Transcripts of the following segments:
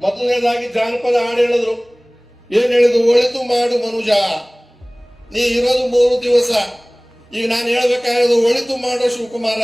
ಮೊದಲನೇದಾಗಿ ಜಾನಪದ ಹಾಡು ಹೇಳಿದ್ರು. ಏನ್ ಹೇಳಿದ್ರು? ಒಳಿತು ಮಾಡು ಮನುಜ, ನೀ ಇರೋದು ಮೂರು ದಿವಸ. ಈಗ ನಾನು ಹೇಳ್ಬೇಕಾಗಿರೋದು, ಒಳಿತು ಮಾಡೋ ಶಿವಕುಮಾರ,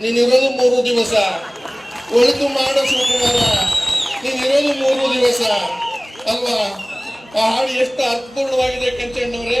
ನೀನ್ ಇರೋದು ಮೂರು ದಿವಸ. ಒಳಿತು ಮಾಡೋ ಶಿವಕುಮಾರ, ನೀನ್ ಇರೋದು ಮೂರು ದಿವಸ. ಅಲ್ವಾ? ಆ ಹಾಡು ಎಷ್ಟು ಅರ್ಥಪೂರ್ಣವಾಗಿದೆ ಕೆಂಚಣ್ಣವ್ರೆ.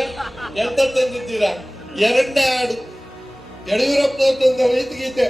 ಎಂತ ತಂದಿದ್ದೀರಾ? ಎರಡನೇ ಹಾಡು. ಯಡಿಯೂರಪ್ಪನವ್ರು ತಂದ ಗೀತೆ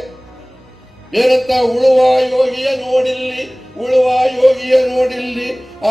ಏನಂತ? ಉಳುವ ಯೋಗಿಯ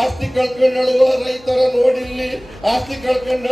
ಆಸ್ತಿ ಕಳ್ಕೊಂಡಳುವ ರೈತರ ನೋಡಿಲ್ಲಿ, ಆಸ್ತಿ ಕಳ್ಕೊಂಡು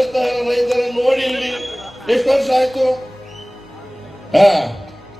ರೈತರ ನೋಡಿಲ್ಲಿ. ಎಷ್ಟು ವರ್ಷ ಆಯ್ತು?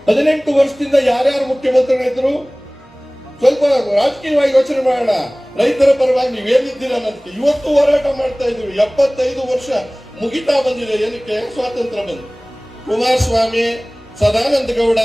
ಹದಿನೆಂಟು ವರ್ಷದಿಂದ ಯಾರ್ಯಾರು ಮುಖ್ಯಮಂತ್ರಿಗಳಿದ್ರು ಸ್ವಲ್ಪ ರಾಜಕೀಯವಾಗಿ ಯೋಚನೆ ಮಾಡೋಣ. ರೈತರ ಪರವಾಗಿ ನೀವೇನಿದ್ದೀರಾ ಅನ್ನೋದಕ್ಕೆ ಇವತ್ತು ಹೋರಾಟ ಮಾಡ್ತಾ ಇದ್ದೀವಿ. ಎಪ್ಪತ್ತೈದು ವರ್ಷ ಮುಗಿತಾ ಬಂದಿದೆ. ಏನಕ್ಕೆ? ಸ್ವಾತಂತ್ರ್ಯ ಬಂದು ಕುಮಾರಸ್ವಾಮಿ, ಸದಾನಂದ ಗೌಡ,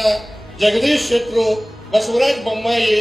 ಜಗದೀಶ್ ಶೆಟ್ರು, ಬಸವರಾಜ್ ಬೊಮ್ಮಾಯಿ,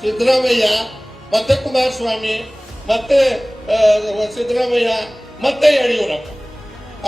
ಸಿದ್ದರಾಮಯ್ಯ ಮತ್ತೆ ಕುಮಾರಸ್ವಾಮಿ, ಮತ್ತೆ ಸಿದ್ದರಾಮಯ್ಯ, ಮತ್ತೆ ಯಡಿಯೂರಪ್ಪ.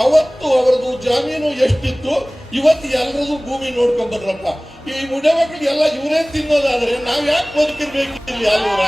ಅವತ್ತು ಅವರದು ಜಾಮೀನು ಎಷ್ಟಿತ್ತು, ಇವತ್ತು ಎಲ್ಲರದು ಭೂಮಿ ನೋಡ್ಕೊಂಡ್ ಬಂದ್ರಪ್ಪ ಈ ಮುಡೆ ಮಕ್ಕಳು ಎಲ್ಲ ಇವರೇ ತಿನ್ನೋದಾದ್ರೆ ನಾವ್ ಯಾಕೆ ಬದುಕಿರ್ಬೇಕು ಇಲ್ಲಿ ಅಲ್ಲೂರ?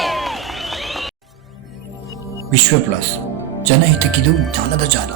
ವಿಶ್ವ ಪ್ಲಸ್ ಜನಹಿತಕ್ಕಿದು ಜ್ಞಾನದ ಜಾಲ.